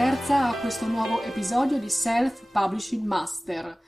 Terza a questo nuovo episodio di Self Publishing Master.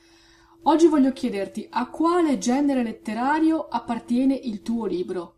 Oggi voglio chiederti a quale genere letterario appartiene il tuo libro.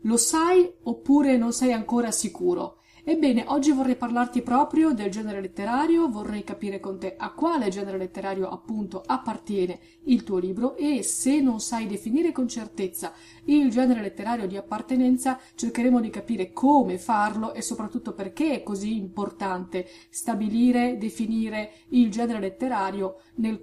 Lo sai oppure non sei ancora sicuro? Ebbene, oggi vorrei parlarti proprio del genere letterario, vorrei capire con te a quale genere letterario appunto appartiene il tuo libro e se non sai definire con certezza il genere letterario di appartenenza, cercheremo di capire come farlo e soprattutto perché è così importante stabilire, definire il genere letterario nel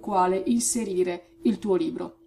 quale inserire il tuo libro.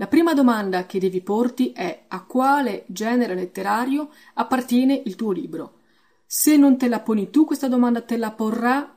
La prima domanda che devi porti è a quale genere letterario appartiene il tuo libro. Se non te la poni tu, questa domanda te la porrà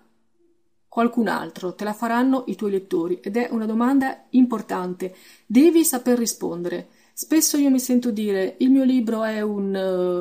qualcun altro, te la faranno i tuoi lettori ed è una domanda importante. Devi saper rispondere. Spesso io mi sento dire il mio libro è un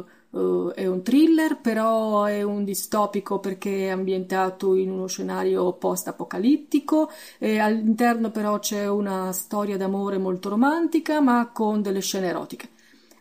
uh, Uh, è un thriller, però è un distopico perché è ambientato in uno scenario post-apocalittico e all'interno però c'è una storia d'amore molto romantica, ma con delle scene erotiche.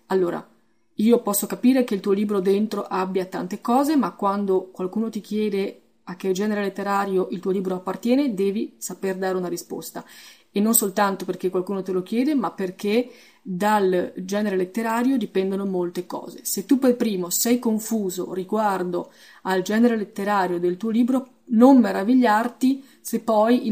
Allora, io posso capire che il tuo libro dentro abbia tante cose, ma quando qualcuno ti chiede a che genere letterario il tuo libro appartiene, devi saper dare una risposta. E non soltanto perché qualcuno te lo chiede, ma perché dal genere letterario dipendono molte cose. Se tu per primo sei confuso riguardo al genere letterario del tuo libro, non meravigliarti se poi i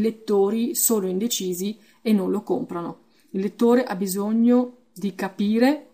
lettori sono indecisi e non lo comprano. Il lettore ha bisogno di capire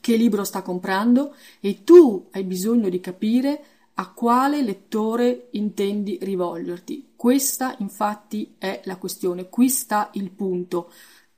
che libro sta comprando e tu hai bisogno di capire a quale lettore intendi rivolgerti. Questa infatti è la questione, qui sta il punto.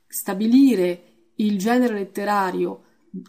Stabilire il genere letterario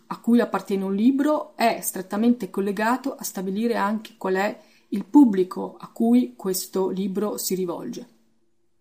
a cui appartiene un libro è strettamente collegato a stabilire anche qual è il pubblico a cui questo libro si rivolge.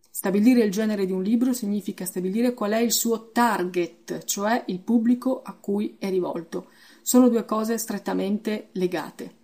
Stabilire il genere di un libro significa stabilire qual è il suo target, cioè il pubblico a cui è rivolto. Sono due cose strettamente legate.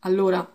Allora,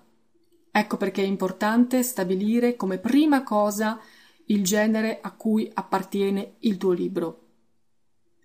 ecco perché è importante stabilire come prima cosa il genere a cui appartiene il tuo libro.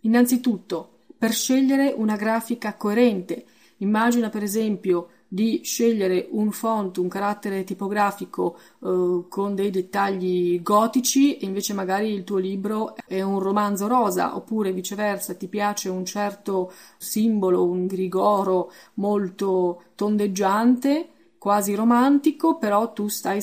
Innanzitutto, per scegliere una grafica coerente, immagina per esempio di scegliere un font, un carattere tipografico eh, con dei dettagli gotici e invece magari il tuo libro è un romanzo rosa oppure viceversa ti piace un certo simbolo, un grigoro molto tondeggiante, quasi romantico, però tu stai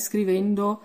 scrivendo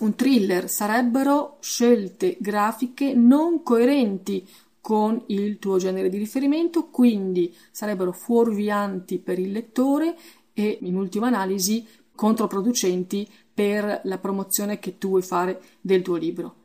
un thriller, sarebbero scelte grafiche non coerenti con il tuo genere di riferimento, quindi sarebbero fuorvianti per il lettore e in ultima analisi controproducenti per la promozione che tu vuoi fare del tuo libro.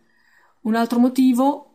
Un altro motivo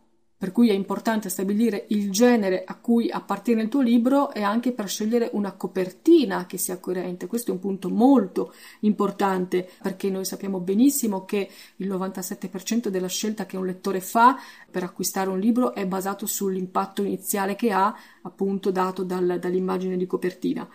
per cui è importante stabilire il genere a cui appartiene il tuo libro e anche per scegliere una copertina che sia coerente. Questo è un punto molto importante perché noi sappiamo benissimo che il 97% della scelta che un lettore fa per acquistare un libro è basato sull'impatto iniziale che ha appunto dato dal, dall'immagine di copertina.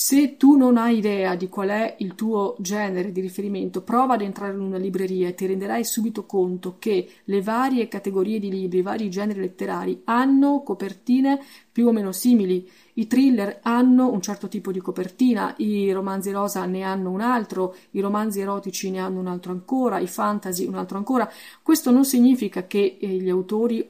Se tu non hai idea di qual è il tuo genere di riferimento, prova ad entrare in una libreria e ti renderai subito conto che le varie categorie di libri, i vari generi letterari hanno copertine più o meno simili. I thriller hanno un certo tipo di copertina, i romanzi rosa ne hanno un altro, i romanzi erotici ne hanno un altro ancora, i fantasy un altro ancora. Questo non significa che eh, gli autori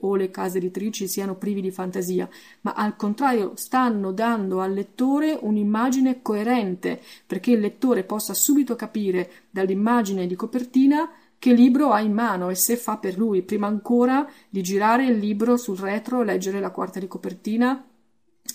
o le case editrici siano privi di fantasia, ma al contrario stanno dando al lettore un'immagine coerente, perché il lettore possa subito capire dall'immagine di copertina che libro ha in mano e se fa per lui, prima ancora di girare il libro sul retro, leggere la quarta di copertina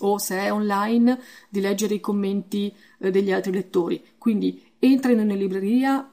o se è online di leggere i commenti eh, degli altri lettori. Quindi entra in una libreria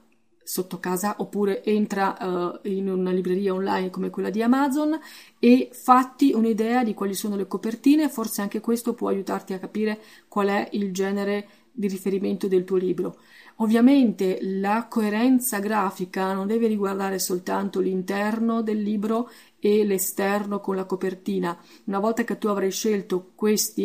sotto casa oppure entra uh, in una libreria online come quella di Amazon e fatti un'idea di quali sono le copertine, forse anche questo può aiutarti a capire qual è il genere di riferimento del tuo libro. Ovviamente la coerenza grafica non deve riguardare soltanto l'interno del libro e l'esterno con la copertina. Una volta che tu avrai scelto questi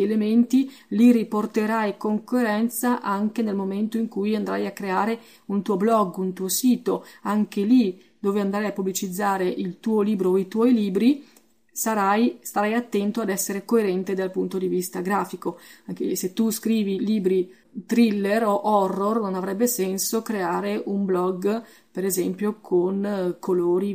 elementi, li riporterai con coerenza anche nel momento in cui andrai a creare un tuo blog, un tuo sito, anche lì dove andrai a pubblicizzare il tuo libro o i tuoi libri. Sarai, starai attento ad essere coerente dal punto di vista grafico. Anche se tu scrivi libri thriller o horror non avrebbe senso creare un blog, per esempio, con eh, colori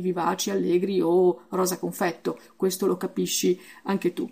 vivaci, allegri o rosa confetto. Questo lo capisci anche tu.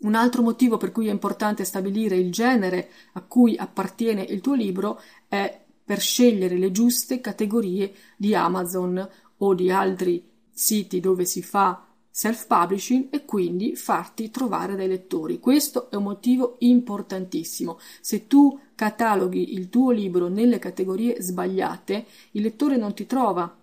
Un altro motivo per cui è importante stabilire il genere a cui appartiene il tuo libro è per scegliere le giuste categorie di Amazon o di altri siti dove si fa self-publishing e quindi farti trovare dai lettori. Questo è un motivo importantissimo. Se tu cataloghi il tuo libro nelle categorie sbagliate, il lettore non ti trova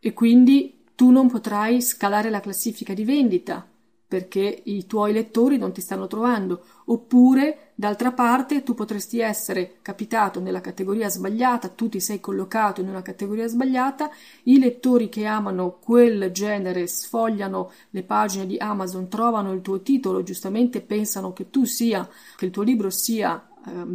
e quindi tu non potrai scalare la classifica di vendita perché i tuoi lettori non ti stanno trovando, oppure d'altra parte tu potresti essere capitato nella categoria sbagliata, tu ti sei collocato in una categoria sbagliata, i lettori che amano quel genere sfogliano le pagine di Amazon, trovano il tuo titolo, giustamente pensano che tu sia, che il tuo libro sia Ehm,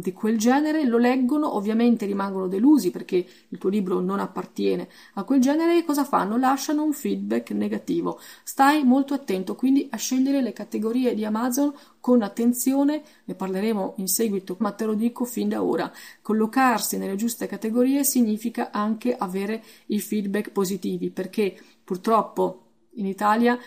di quel genere, lo leggono, ovviamente rimangono delusi perché il tuo libro non appartiene a quel genere e cosa fanno? Lasciano un feedback negativo. Stai molto attento quindi a scegliere le categorie di Amazon con attenzione, ne parleremo in seguito, ma te lo dico fin da ora. Collocarsi nelle giuste categorie significa anche avere i feedback positivi perché purtroppo in Italia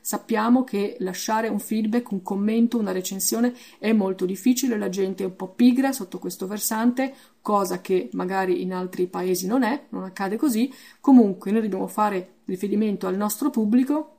sappiamo che lasciare un feedback, un commento, una recensione è molto difficile, la gente è un po' pigra sotto questo versante, cosa che magari in altri paesi non è, non accade così. Comunque noi dobbiamo fare riferimento al nostro pubblico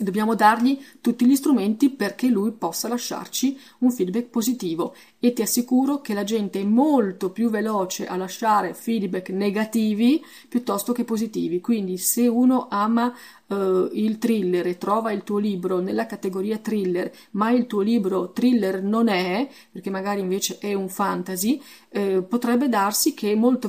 Dobbiamo dargli tutti gli strumenti perché lui possa lasciarci un feedback positivo e ti assicuro che la gente è molto più veloce a lasciare feedback negativi piuttosto che positivi. Quindi se uno ama uh, il thriller e trova il tuo libro nella categoria thriller, ma il tuo libro thriller non è, perché magari invece è un fantasy, eh, potrebbe darsi che molto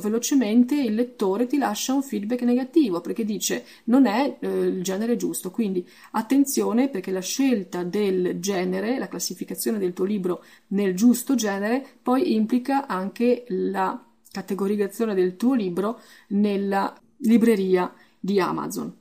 velocemente il lettore ti lascia un feedback negativo perché dice non è eh, il genere giusto. Quindi attenzione perché la scelta del genere, la classificazione del tuo libro nel giusto genere, poi implica anche la categorizzazione del tuo libro nella libreria di Amazon.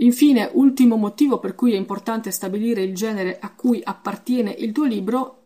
Infine, ultimo motivo per cui è importante stabilire il genere a cui appartiene il tuo libro,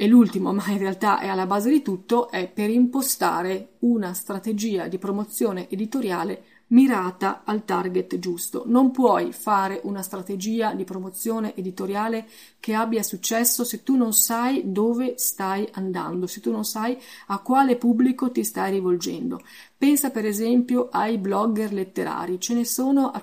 e l'ultimo, ma in realtà è alla base di tutto, è per impostare una strategia di promozione editoriale mirata al target giusto. Non puoi fare una strategia di promozione editoriale che abbia successo se tu non sai dove stai andando, se tu non sai a quale pubblico ti stai rivolgendo. Pensa per esempio ai blogger letterari, ce ne sono a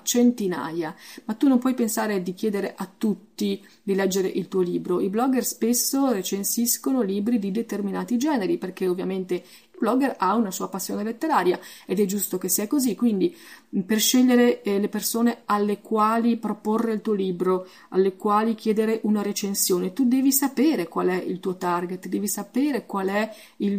centinaia, ma tu non puoi pensare di chiedere a tutti di leggere il tuo libro. I blogger spesso recensiscono libri di determinati generi perché ovviamente blogger ha una sua passione letteraria ed è giusto che sia così, quindi per scegliere eh, le persone alle quali proporre il tuo libro, alle quali chiedere una recensione, tu devi sapere qual è il tuo target, devi sapere qual è il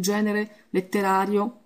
genere letterario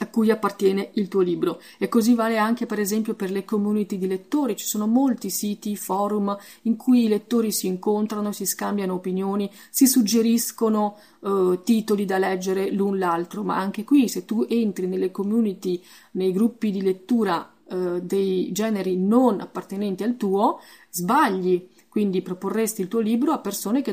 a cui appartiene il tuo libro. E così vale anche per esempio per le community di lettori. Ci sono molti siti, forum in cui i lettori si incontrano, si scambiano opinioni, si suggeriscono eh, titoli da leggere l'un l'altro. Ma anche qui se tu entri nelle community, nei gruppi di lettura eh, dei generi non appartenenti al tuo sbagli quindi proporresti il tuo libro a persone che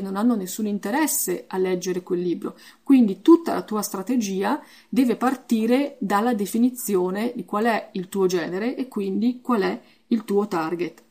non hanno nessun interesse a leggere quel libro. Quindi tutta la tua strategia deve partire dalla definizione di qual è il tuo genere e quindi qual è il tuo target.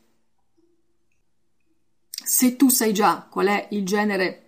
Se tu sai già qual è il genere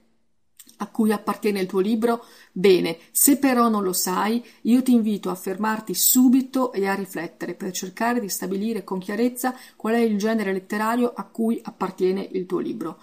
a cui appartiene il tuo libro? Bene, se però non lo sai, io ti invito a fermarti subito e a riflettere per cercare di stabilire con chiarezza qual è il genere letterario a cui appartiene il tuo libro.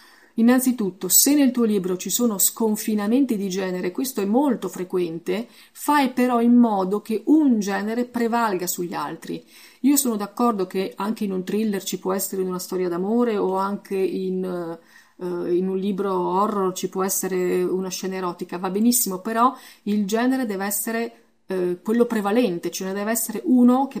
Innanzitutto, se nel tuo libro ci sono sconfinamenti di genere, questo è molto frequente, fai però in modo che un genere prevalga sugli altri. Io sono d'accordo che anche in un thriller ci può essere una storia d'amore o anche in uh, in un libro horror ci può essere una scena erotica, va benissimo, però il genere deve essere uh, quello prevalente, ce ne deve essere uno che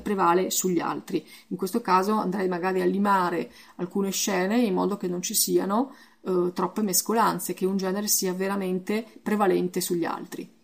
prevale sugli altri. In questo caso andrei magari a limare alcune scene in modo che non ci siano uh, troppe mescolanze, che un genere sia veramente prevalente sugli altri.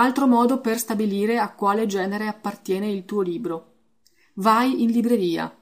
Altro modo per stabilire a quale genere appartiene il tuo libro. Vai in libreria,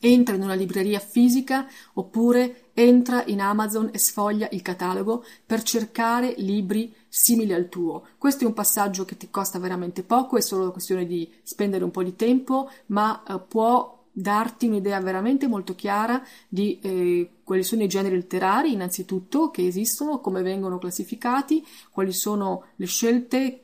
entra in una libreria fisica oppure entra in Amazon e sfoglia il catalogo per cercare libri simili al tuo. Questo è un passaggio che ti costa veramente poco, è solo questione di spendere un po' di tempo, ma eh, può darti un'idea veramente molto chiara di eh, quali sono i generi letterari, innanzitutto, che esistono, come vengono classificati, quali sono le scelte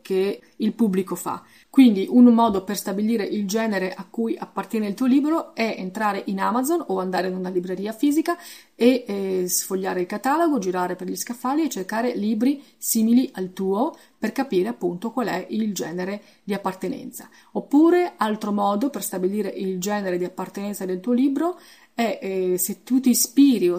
che il pubblico fa. Quindi un modo per stabilire il genere a cui appartiene il tuo libro è entrare in Amazon o andare in una libreria fisica e eh, sfogliare il catalogo, girare per gli scaffali e cercare libri simili al tuo per capire appunto qual è il genere di appartenenza. Oppure altro modo per stabilire il genere di appartenenza del tuo libro è eh, se tu ti ispiri o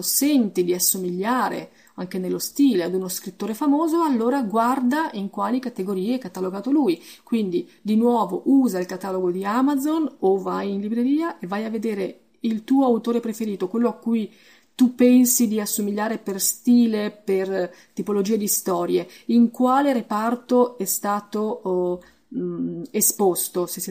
senti di assomigliare anche nello stile ad uno scrittore famoso, allora guarda in quali categorie è catalogato lui. Quindi di nuovo usa il catalogo di Amazon o vai in libreria e vai a vedere il tuo autore preferito, quello a cui tu pensi di assomigliare per stile, per tipologia di storie, in quale reparto è stato oh, mh, esposto, se si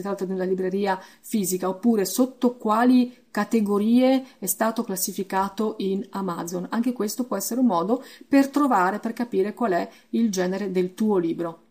tratta di una libreria fisica, oppure sotto quali categorie è stato classificato in Amazon. Anche questo può essere un modo per trovare, per capire qual è il genere del tuo libro.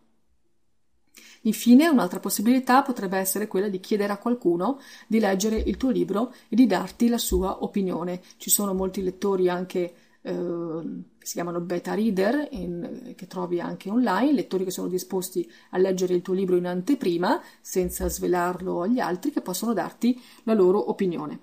Infine, un'altra possibilità potrebbe essere quella di chiedere a qualcuno di leggere il tuo libro e di darti la sua opinione. Ci sono molti lettori anche che si chiamano beta reader, in, che trovi anche online, lettori che sono disposti a leggere il tuo libro in anteprima, senza svelarlo agli altri, che possono darti la loro opinione.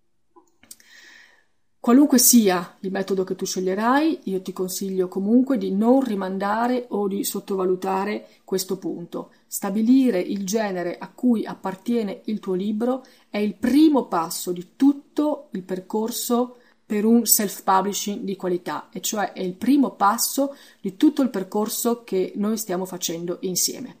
Qualunque sia il metodo che tu sceglierai, io ti consiglio comunque di non rimandare o di sottovalutare questo punto. Stabilire il genere a cui appartiene il tuo libro è il primo passo di tutto il percorso per un self-publishing di qualità, e cioè è il primo passo di tutto il percorso che noi stiamo facendo insieme.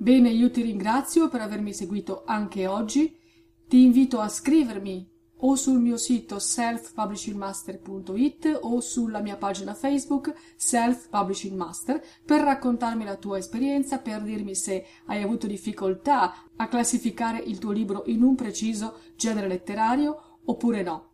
Bene, io ti ringrazio per avermi seguito anche oggi. Ti invito a scrivermi o sul mio sito selfpublishingmaster.it o sulla mia pagina Facebook Self Publishing Master per raccontarmi la tua esperienza, per dirmi se hai avuto difficoltà a classificare il tuo libro in un preciso genere letterario oppure no.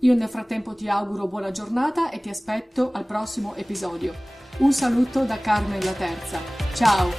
Io nel frattempo ti auguro buona giornata e ti aspetto al prossimo episodio. Un saluto da Carmen la Terza. Ciao!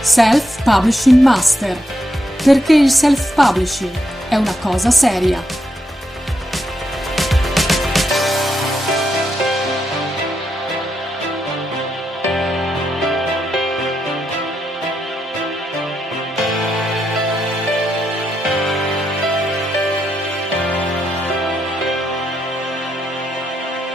Self Publishing Master. Perché il self publishing è una cosa seria.